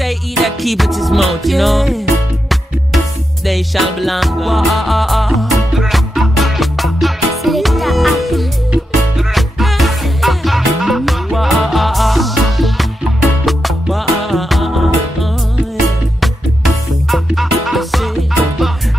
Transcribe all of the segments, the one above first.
say he that keepeth his mouth, you know. They shall uh, uh.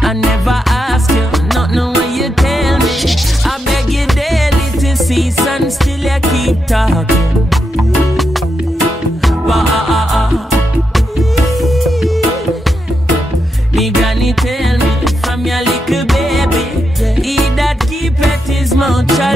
I never ask you, not know what you tell me. I beg you daily to cease and still you keep talking.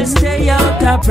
Stay out of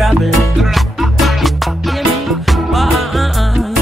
ah, ah.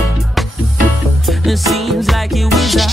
It seems like you is a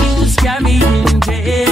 news carrying jail.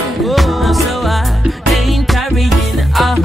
So I ain't carrying on.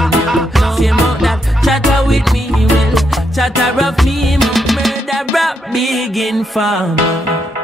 Same out that chatter with me will chatter of me, murder rap big informer.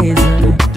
Dose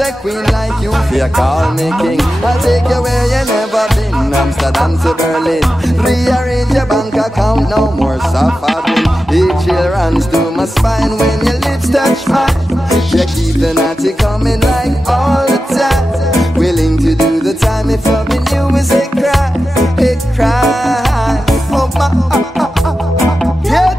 a queen like you, fear call me king. I'll take you where you never been, Amsterdam to Berlin. Rearrange your bank account, no more suffering. Each chill runs through my spine when your lips touch mine. You keep the naughty coming like all the time. Willing to do the time if loving you is a crime, a crime.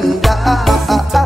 Paradise.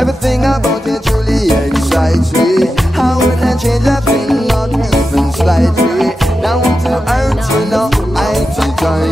Everything about you truly excites me. I wouldn't change a thing, not even slightly. Down to earth, you know, I feel joy.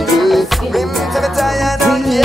Remember the tired out here,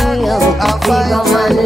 I'll find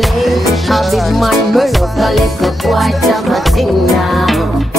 A big man, me love little boy, jam a thing now.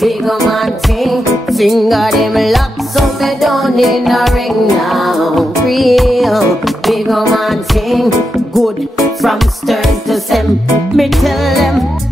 Big man thing. Finger them lock, so me don't need no ring now. Real, big man thing. Good from stern to stem. Me tell them.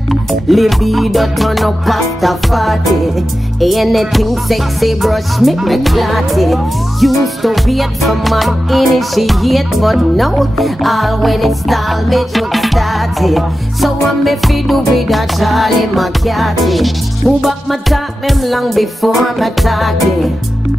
Libido turn up after 40 Anything sexy brush make me clotty. Used to wait for man initiate But now all when it stall me joke started. So I'm me fi do with a Charlie McCarthy Who back my talk them long before my talk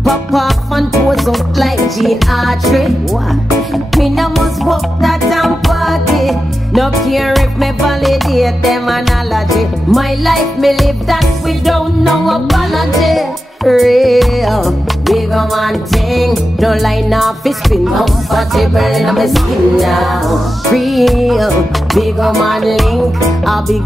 Pop off and pose up like Gene Autry What? Me no must walk that damn party No care if me validate them analogy. My life me live that without no apology. Real Bigger man thing Don't line off his spin Comfortable in my skin now. Real Bigger man link. A big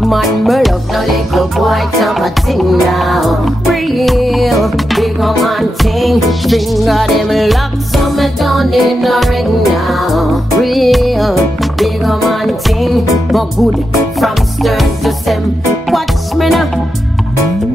man me love No little boy time my thing now. Real Bigger man thing Finger them lock, so me don't need no ring now. Real big man thing, but good from stern to stem. Watch me now,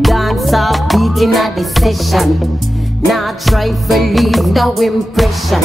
dance up, beating a the session. Now try to leave no impression.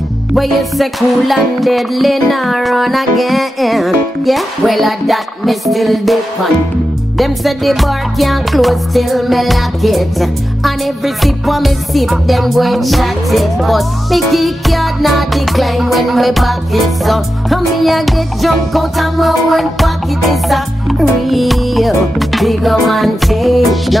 Where you say cool and deadly, now run again. Yeah, well, at that me still depend. Them said the bar can't close till me lock it. And every sip when me sip, them going chat it. But me kick not decline when me pocket. So, how me I get drunk out of my one pocket is a real bigger man change. No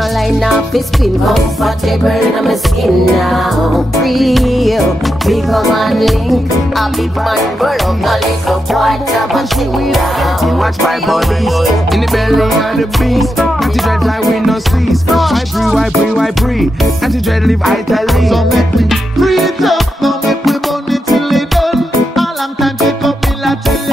line off his spin, comfortable in my skin now. Real bigger man link, a big man burn up, no little boy tap and sing now. Watch my bodies in the belly of the beast. Anti-dread fly with no sleeves. Why breathe, why breathe, why breathe? Anti-dread live Italy. So make me breathe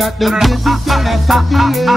that them places in San Diego.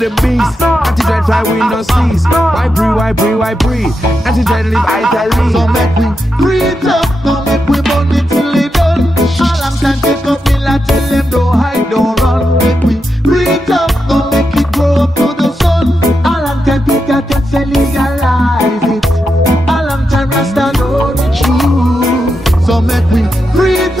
The beast, ah. anti-dread fly with no sleeves. Ah. Why breathe, why breathe, why breathe? Anti-dread live Italy. So make we breathe up, now make we burn it till it done. A long time take up me like tell them don't hide, don't run. Make we breathe up, now make it grow up to the sun. A long time Peter take say legalize it. A long time Rasta know the truth. So make we breathe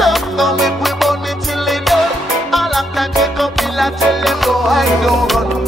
up, now make we burn it till it done. A long time take up me like tell them don't hide, don't run.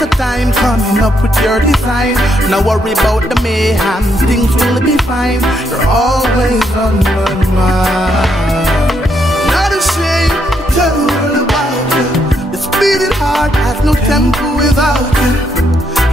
A time coming up with your design. Now worry about the mayhem, things will be fine. You're always on my mind. Not ashamed to tell the world about you. This beating heart has no tempo without you.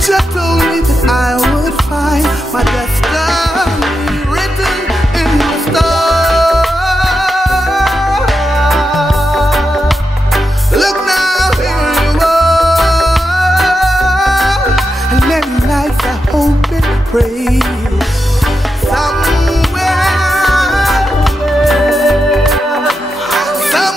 Just told me that I would find my destiny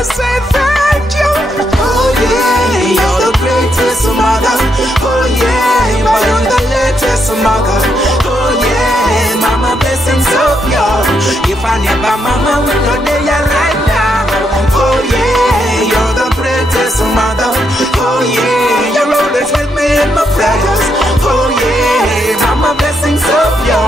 wanna say thank you. Oh yeah, you're the greatest mother. Oh yeah, but you're the latest mother. Oh yeah, mama blessings of you. If I never mama, we know they are right now. Oh yeah, you're the greatest mother. Oh yeah, you're always with me in my prayers. Oh yeah, mama blessings of you.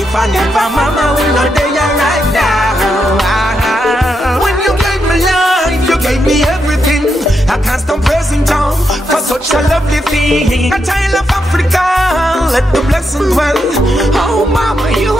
If I never mama, we know they are right now. Gave me everything. I can't stop praising John for such a lovely thing. A child of Africa, let the blessing dwell. Oh, mama, you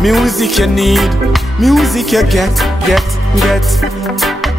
music you need, music you get, get, get.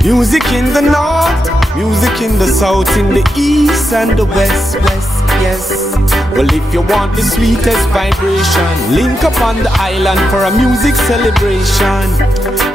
Music in the north, music in the south, in the east and the west, west, yes. Well, if you want the sweetest vibration, link up on the island for a music celebration.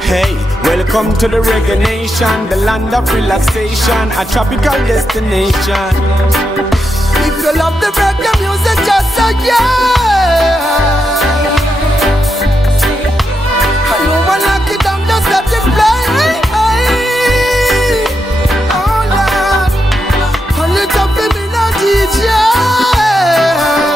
Hey, welcome to the reggae nation, the land of relaxation, a tropical destination. If you love the reggae music, just say yeah.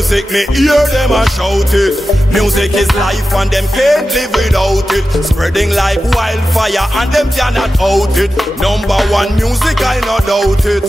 Music, me hear them a shout it. Music is life and them can't live without it. Spreading like wildfire and them cannot out it. Number one music, I no doubt it.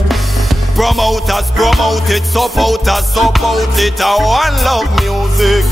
Promoters promote it, supporters support it. I want love music.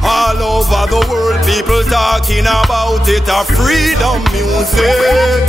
All over the world, people talking about it. A freedom music.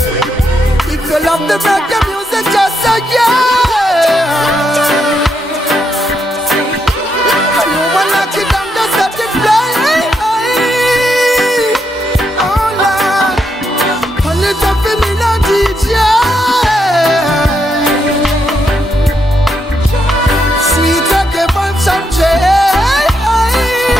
If you love the reggae music, just say yeah.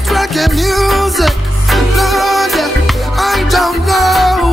A reggae music. Lord, I don't know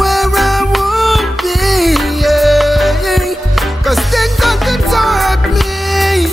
where I would be. yeah. Cause things that you taught me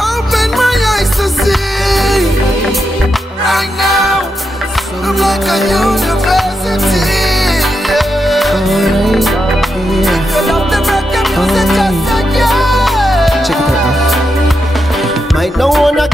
open my eyes to see. Right now, I'm like a university.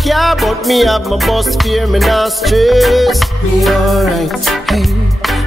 Not but me have my boss fear, me not stress. Me alright, hey.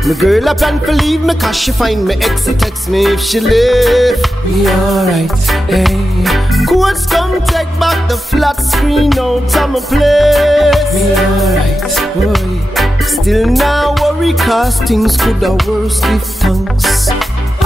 My girl up and believe me, cause she find me ex, she text me if she left. Me alright, hey. Courts come take back the flat screen out of my place. Me alright, boy. Still now worry, cause things could have worse if thanks.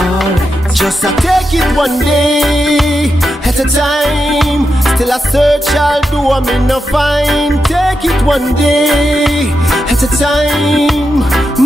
Alright, just I take it one day at a time. Still I search, I'll do, I'm in a find. Take it one day at a time.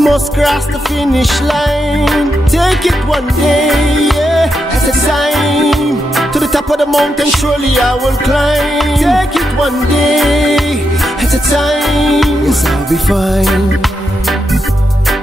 Must cross the finish line. Take it one day, yeah, at a time. To the top of the mountain, surely I will climb. Take it one day at a time. Yes, I'll be fine.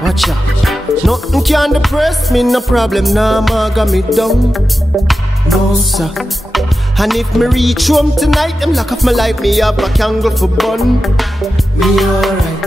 Watch out. Nothing can depress me, no problem, nah, ma got me down. No, sir. And if me reach home tonight, them lock off my life, me have a candle for bun. Me alright.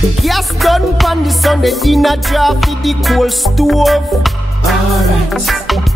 The gas done pan the Sunday dinner draft with the coal stove. Alright.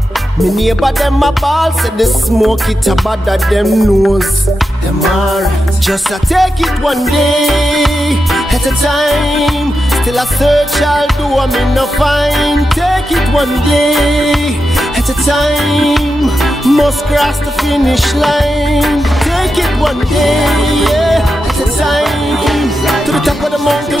Me neighbor them a ball said the smoke it a bother them nose. Them alright. Just a take it one day at a time. Still a search I'll do I'm in no find. Take it one day at a time, must cross the finish line. Take it one day, yeah, at a time. To the top of the mountain,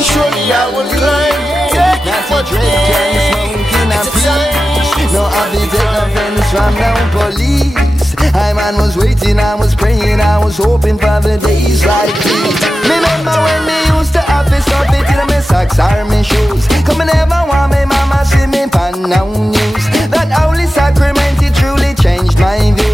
surely I will climb. Take it one day, at a time. No, I be take offense from no police. I man was waiting, I was praying, I was hoping for the days like these. Me remember when me used to have this stuff it in my socks or my shoes. Come and never want me mama see me pan now news. That holy sacrament it truly changed my views.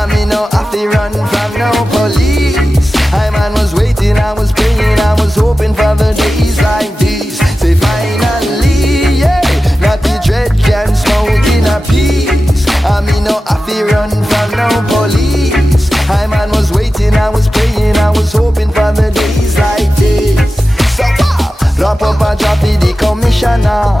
Run from no police. I man was waiting, I was praying, I was hoping for the days like these. Say finally, yeah, naughty dread can smoke in a peace. I mean, no, feel run from no police. I man was waiting, I was praying, I was hoping for the days like this. So, uh, drop up a drop in the commissioner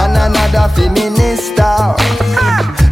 and another for minister.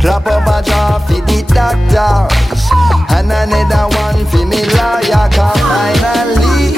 Drop up a drop for the doctors and another one for me lawyer. Cause finally,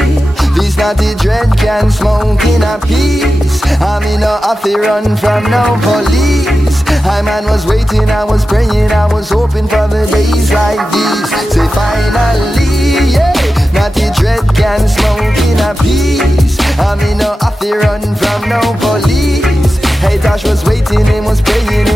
this naughty dread can smoke in a peace. I mean, no, feel run from no police. I man was waiting, I was praying, I was hoping for the days like these. Say finally, yeah, naughty dread can smoke in a peace. I mean, no, feel run from no police. Hey, Tosh was waiting, he was praying,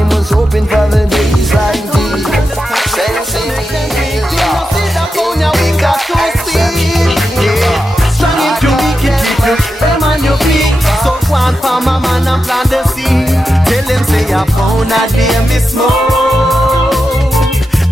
say a day me smoke.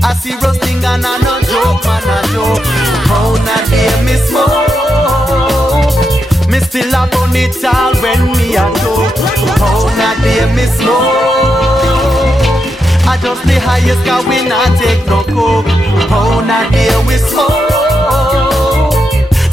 I see roasting and I no joke, man a joke. Pound a day me smoke. Me still a burn it all when me a joke. Pound a day me smoke. I just the highest cause we not take no coke Pound a day we smoke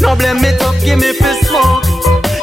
No blame me to give me for smoke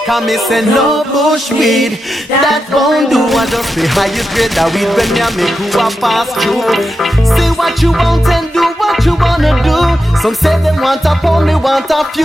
Cause me say no bush weed. That won't do I just the highest grade that weed When me a make who a pass through Say what you want and do what you wanna do. Some say they want a pound, me want a few.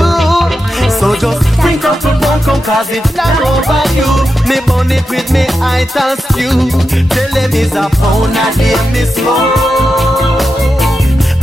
So just bring up the pound come cause it's not over you. Me burn it with me I ital stew Tell them it's a pound a day me smoke.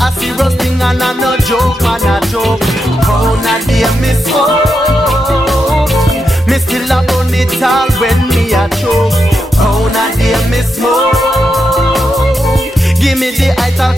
I see roasting and I no joke, man a joke. Pound a day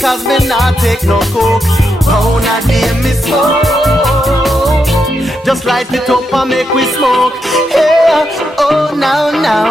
cause me not take no coke. Pound a day me smoke. Just light it up and make we smoke. Yeah, oh now now.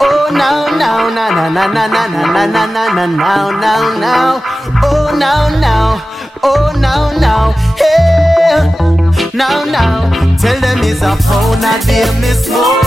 Oh now now. Na na na na na na na na na now now now. Oh now now. Oh now now. Hey now now. Tell them it's a pound a day me smoke.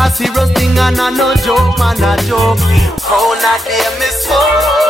I see roasting and I no joke man a joke. Pound a day me smoke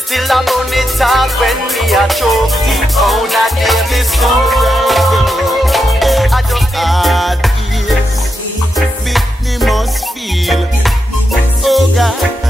still a burn it all when me a choke. Pound a me smoke. I just hard ears, Whitney must feel. Oh God,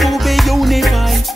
to be unified.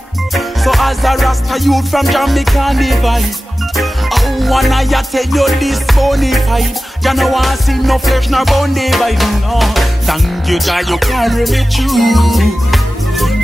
So as a Rasta youth from Jamaica divide. Oh, one I tell you this bonified. You know I see no flesh nor bone divide. No, thank you, Jah, you carry me through.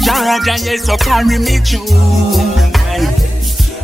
Jah, Jah, yes, you carry me through.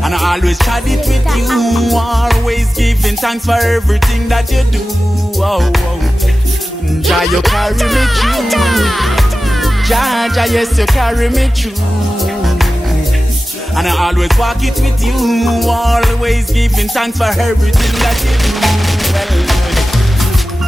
And I always tried it with you, always giving thanks for everything that you do. Oh, oh. Jah, you carry me through. Jah, yes, you carry me through. And I always walk it with you, always giving thanks for everything that you do.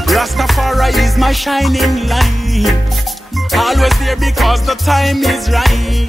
Well, Rastafari is my shining light. Always there because the time is right.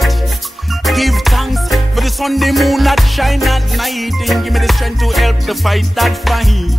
Give thanks for the Sunday moon that shine at night and give me the strength to help the fight that fight.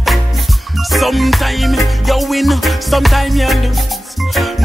Sometime you win, sometime you lose.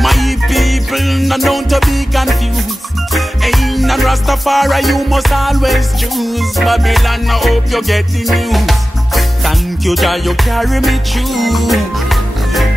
My people not known to be confused. Ain't a Rastafari, you must always choose. Babylon, I hope you get the news. Thank you, Jah, you carry me through.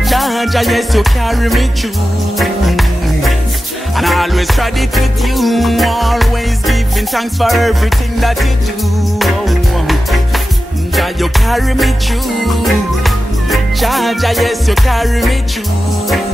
Jah, Jah, yes, you carry me through. And I always tried it with you, always giving thanks for everything that you do. Jah, you carry me through. Jah, Jah, yes, you carry me through.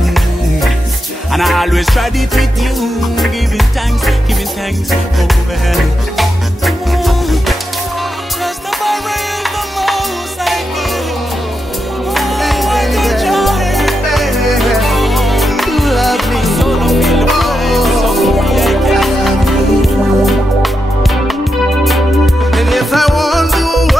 And I always tried it with you, giving thanks, giving thanks. Oh, well.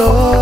The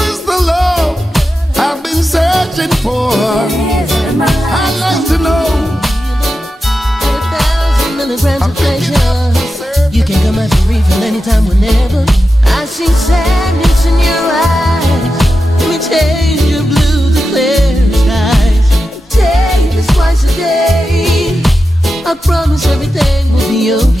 everything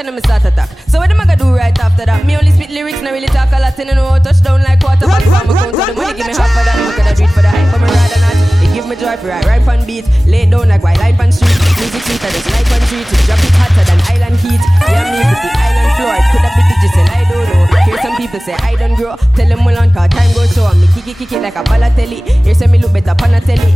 and then me start attack. So what am I gonna do right after that? Me only spit lyrics, not really talk a lot, and I know touchdown like quarterback. From my count to the money, give me half of that. Coulda do it for the hype, but me rather not. Give me joy for right, right on beat, lay down like white life on street. Music sweeter, just like on street. Drop it hotter than island heat. Yeah, me with the island floor. It coulda be digital, I don't know. Hear some people say I don't grow. Tell them well on cause time goes so. Me kick it, kick it like a balotelli. Here say me look better pan a telly.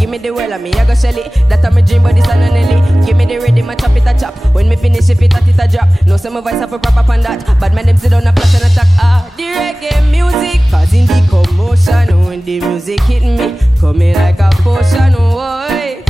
Give me the world and me I go sell it. That a me dream, but this a no Nelly. Give me the ready, my chop it a chop. When me finish, if it at it a drop. No say my voice have a proper on that. But man them sit down a flash and attack. Ah, the reggae music causing the commotion. When the music hit me, coming like a Oh, boy.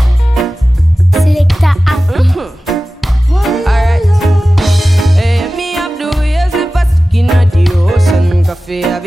Selector Alright. Hey, me have the waves if I stuck in the ocean. Coffee a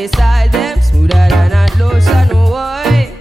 them smoother than a lotion. Boy.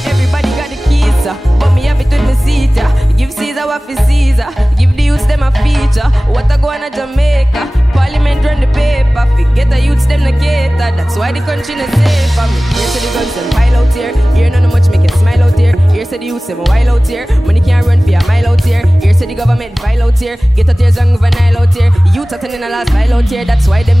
Everybody got the keys, uh, but me have it with me seat. uh. Give Caesar what for Caesar. Give the youths them a feature. What I go on a Jamaica. Parliament run the paper. Forget the youths them the cater. That's why the country not safe. I'm here to the guns and pile out here. Here none much make it smile out here. Here to the youths them a while out here. Money can't run for a mile out here. Here to the government file out here. Get out here young Nile out here. Youth attending a last file out here. That's why them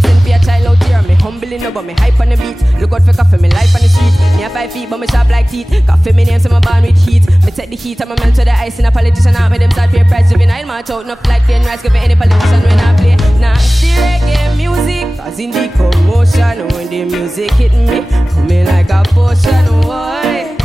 send for a child out here. Me humble enough but me hype on the beat. Look out for Koffee, me life on the street. Me a five feet but me sharp like teeth. Koffee me name so my born with heat. Me take the heat and me melt to the ice in a politician out. Me them start pay price juvenile march out enough like ten rice. Give me any politician when I play. Nah, the reggae music causing the commotion. When the music hit me, coming like a potion. Boy.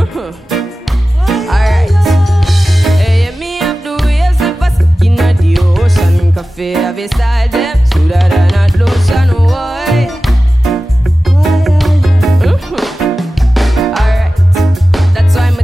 Uh-huh. Alright. Hey, me have the waves if I stuck in the ocean. Koffee have a style them smoother than a lotion. Boy. Uh-huh.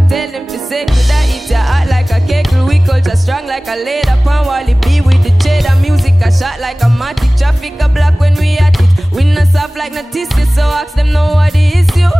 Tell them to say could I eat your heart like a cake We culture strong like a leather pan Wally B hot like a matic. Traffic a block when we at it. We no soft like Natisi, so ask them know what the issue.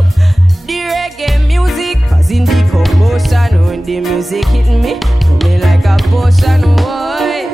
The reggae music causing the commotion when the music hit me, to me like a potion. Why?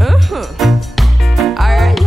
Uh-huh. Alright.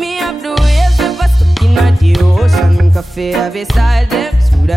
Me up the waves, never stuck in my devotion. Cafe, have a style, them smooth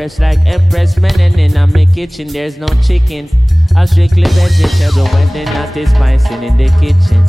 empress, like Empress Menen and in my kitchen. There's no chicken. I strictly vegetable when the nut is spicing in the kitchen.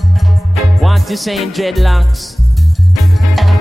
What you saying, dreadlocks?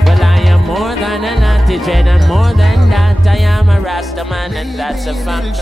Well, I am more than an anti-dread, and more than that, I am a Rasta man, and that's a fact.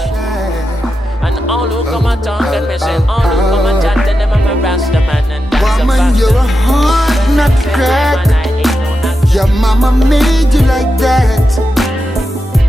And all who come and talk and me say, all who come and chat, tell them I'm a Rasta man, and that's Woman, a fact. you're a hard nut crack. Your mama made you like that.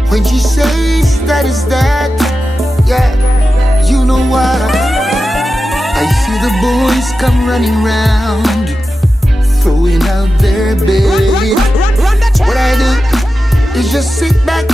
When she says that is that, yeah, you know what? I see the boys come running round, throwing out their bait. What I do is just sit back,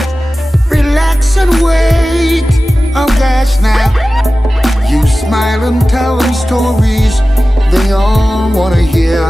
relax and wait. Oh gosh, now you smile and tell them stories they all wanna hear.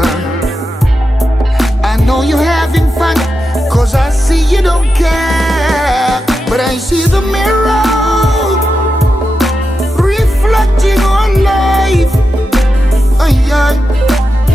I know you're having fun, cause I see you don't care. I see the mirror reflecting on life. Oh, yeah.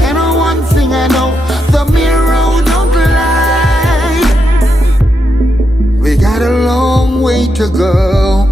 And uh, one thing I know, the mirror don't lie. We got a long way to go,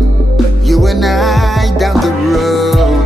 you and I down the road.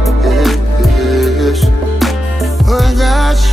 Yes. Oh gosh,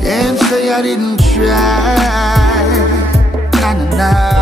can't say I didn't try. Nah, nah, nah.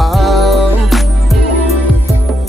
Oh.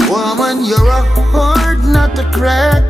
Woman, you're a hard nut to crack.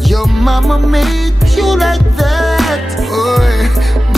Your mama made you like that. Oh,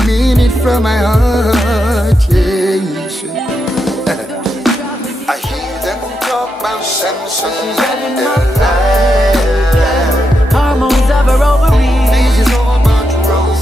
mean it from my heart. Yes. I hear them talk about Samson and Delilah. Hormones of her ovaries.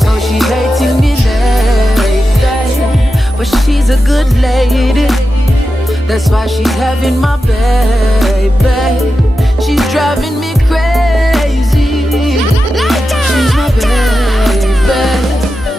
So she's hating me lately. But she's a good lady. That's why she's having my baby. She's driving me crazy. She's my baby.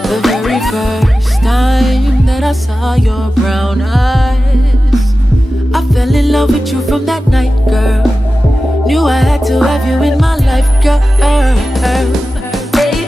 The very first time that I saw your brown eyes, I fell in love with you from that night, girl. Knew I had to have you in my life, girl.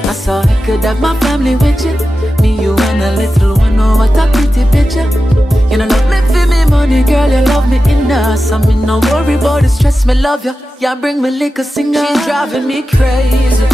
I saw I could have my family with you. Me, you, and a little one. Oh, what a pretty picture. You love me for me money, girl. You love me enough. So me no worry about the stress. Me love you. Yeah, bring me liquor, singer. She's driving me crazy.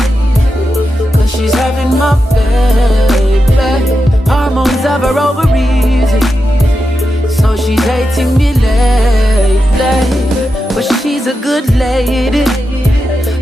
Cause she's having my baby. Hormones of her ovaries. So she's hating me lately. But she's a good lady.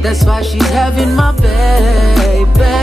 That's why she's having my baby.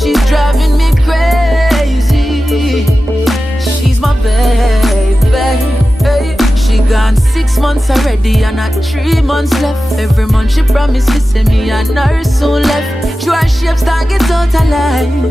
She's driving me crazy. My baby. She gone six months already and not three months left. Every month she promised to send me and her soon left. Dry shapes start get out of line.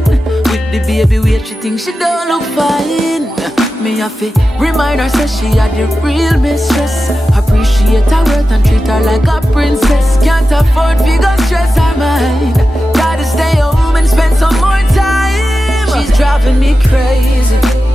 With the baby weight, she think she don't look fine. Me have to remind her say she had the real mistress. Appreciate her worth and treat her like a princess. Can't afford figure stress her mind. Gotta stay home and spend some more time. She's driving me crazy.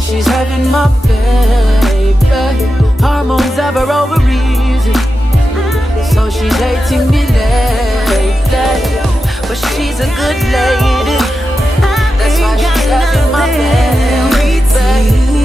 She's having my baby. Hormones of her ovaries. So she's hating me lately. But she's a good lady. That's why she's having my baby.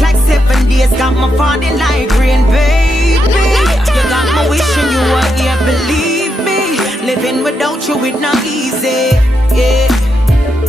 My like seven days. Got my falling like rain, baby. You got me wishing you were here, believe me. Living without you, it not easy. Yeah.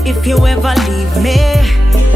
If you ever leave me,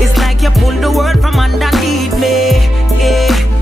it's like you pull the world from underneath me. Yeah.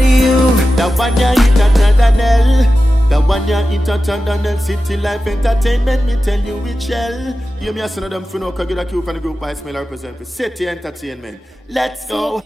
You. The one you hit Danel. The one you hit Danel City Life Entertainment. Me tell you which shell. You me a son of them for no. Cause get a cue from the group I smell represent for City Entertainment. Let's go.